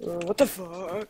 Uh, what the fuck?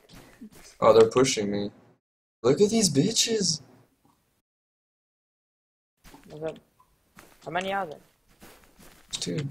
Oh, they're pushing me. Look at these bitches. How many are there? Dude.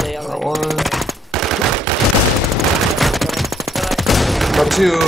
They are Got one. Got two.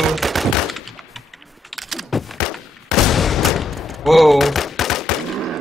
Whoa.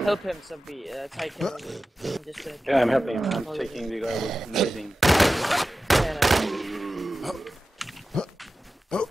Help him, Sabbi. Uh, take him. I'm just gonna Yeah, I'm helping him. I'm Hold taking the guy with nading. Yeah, no.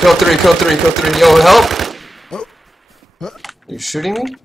Kill three, kill three, kill three. Yo, help! You shooting me?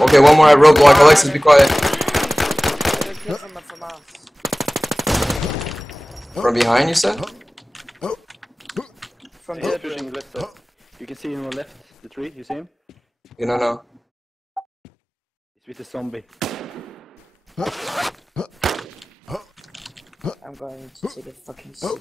Okay, one more at roadblock. Alexis, be quiet. Good kill from, from us. From behind, you said? From the pushing left side. You can see him on the left, the tree, you see him? You don't know. He's with the zombie. I'm going to take a fucking seat.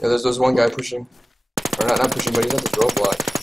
Yeah, there's there's one guy pushing. Or not, not pushing, but he's at this roadblock.